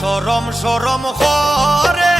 সরম সরম করে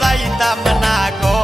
যাইতাম না গো।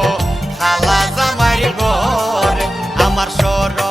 খালা জামাই গর আমার সরম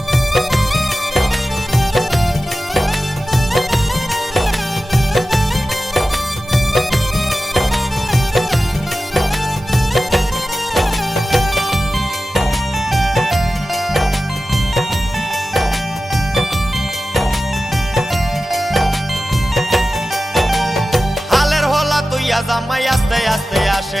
জামাই আস্তে আসে।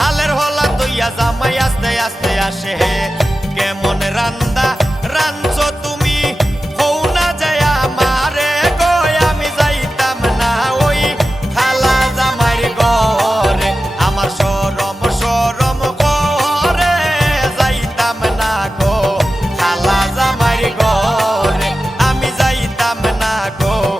হালের হলা তুইয়া জামাই আস্তে আসে হে। কেমন রান্দা রাঞ্চ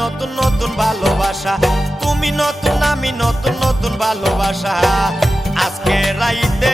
নতুন নতুন ভালোবাসা। তুমি নতুন আমি নতুন নতুন ভালোবাসা। আজকে রাইতে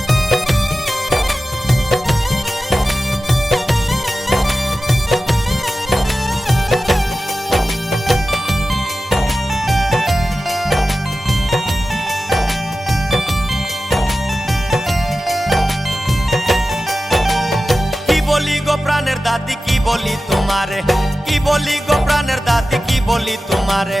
প্রাণের দাদি কি বলি তোমারে? কি বলি গো প্রাণের দাদি কি বলি তোমারে?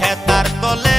হেতার তলে